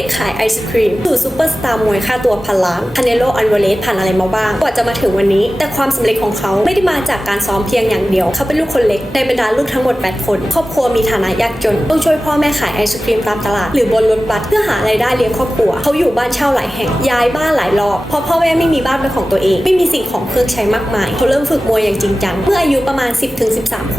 ด็กขายไอศครีมสู่ซูเปอร์สตาร์มวยค่าตัวพันล้านคาเนโลอันวเลสผ่านอะไรมาบ้าง กว่าจะมาถึงวันนี้ แต่ความสำเร็จของเขาไม่ได้มาจากการซ้อมเพียงอย่างเดียว เขาเป็นลูกคนเล็กในบรรดาลูกทั้งหมด 8 คน ครอบครัวมีฐานะยากจน ต้องช่วยพ่อแม่ขายไอศครีมตามตลาด หรือบนรถบัสเพื่อหารายได้เลี้ยงครอบครัว เขาอยู่บ้านเช่าหลายแห่ง ย้ายบ้านหลายรอบเพราะพ่อแม่ไม่มีบ้านเป็นของตัวเอง ไม่มีสิ่งของเครื่องใช้มากมาย เขาเริ่มฝึกมวยอย่างจริงจังเมื่ออายุประมาณ 10-13ข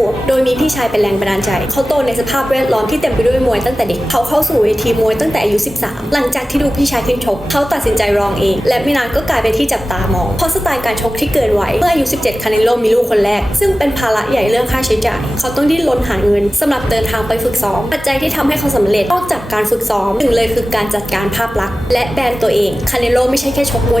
วบโดยมีพี่ชายเป็นแรงบันดาลใจ เขาโตในสภาพแวดล้อมที่เต็มไปด้วยมวยตั้งแต่เด็กเขาเข้าสู่เวทีมวยตั้งแต่อายุ 13หลังจากที่ดูพี่ชายขึ้นชก เขาตัดสินใจรองเอง และไม่นานก็กลายเป็นที่จับตามอง เพราะสไตล์การชกที่เกินไหวเมื่ออายุ 17 คาเนโลมีลูกคนแรก ซึ่งเป็นภาระใหญ่เรื่องค่าใช้จ่าย เขาต้องดิ้นรนหาเงินสำหรับเดินทางไปฝึกซ้อม ปัจจัยที่ทำให้เขาสำเร็จนอกจากการฝึกซ้อมหนึ่งเลยคือการจัดการภาพลักษณ์และแบรนด์ตัวเอง คาเนโลไม่ใช่แค่ชกมว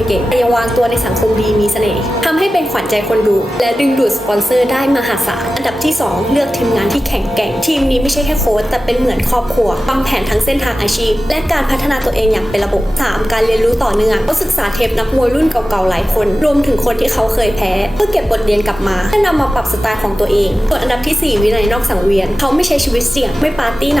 ยเก่งแต่ยังวางตัวในสังคมดีมีเสน่ห์ทำให้เป็นขวัญใจคนดู และดึงดูดสปอนเซอร์ได้มหาศาล อันดับที่ 2 เลือกทีมงานที่แข็งแกร่ง ทีมนี้ไม่ใช่แค่โค้ชแต่เป็นเหมือนครอบครัววางแผนทั้งเส้นทางอาชีพ และการพัฒนาตัวเองอย่างเป็นระบบ 3. การเรียนรู้ต่อเนื่องก็ศึกษาเทปนักมวยรุ่นเก่าๆหลายคน รวมถึงคนที่เขาเคยแพ้ เพื่อเก็บบทเรียนกลับมาเพื่อนำมาปรับสไตล์ของตัวเอง ส่วนอันดับทีสี่ 4 วินัยนอกสังเวียน เขาไม่ใช้ชีวิตเสี่ยง ไม่ปาร์ตี้ห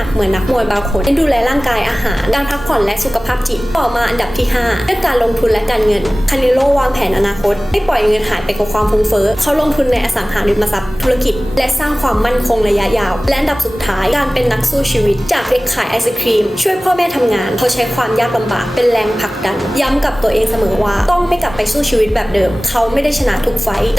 นักเหมือนนักมวยบางคนเน้นดูแลร่างกายอาหาร การพักผ่อนและสุขภาพจิต ต่อมาอันดับที่5เรื่องการลงทุนและการเงิน คานิโลวางแผนอนาคต ไม่ปล่อยเงินหายไปกับความฟุ้งเฟ้อ เขาลงทุนในอสังหาริมทรัพย์ ธุรกิจ และสร้างความมั่นคงระยะยาว และอันดับสุดท้ายการเป็นนักสู้ชีวิต จากเด็กขายไอศครีม ช่วยพ่อแม่ทำงานเขาใช้ความยากลำบากเป็นแรงผลักดัน ย้ำกับตัวเองเสมอว่า ต้องไม่กลับไปสู้ชีวิตแบบเดิม เขาไม่ได้ชนะทุกไฟแ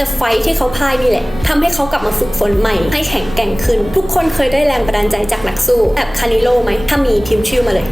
ต่ไฟที่เขาพ่ายนี่แหละทำให้เขากลับมาฝึกฝนใหม่ ให้แข็งแกร่งขึ้น ทุกคนเคยได้แรงบันดาลใจจากนักสู้แบบคานิโลไหมถ้ามีพิมพ์ชื่อมาเลย